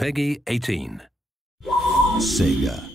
Peggy 18. Sega.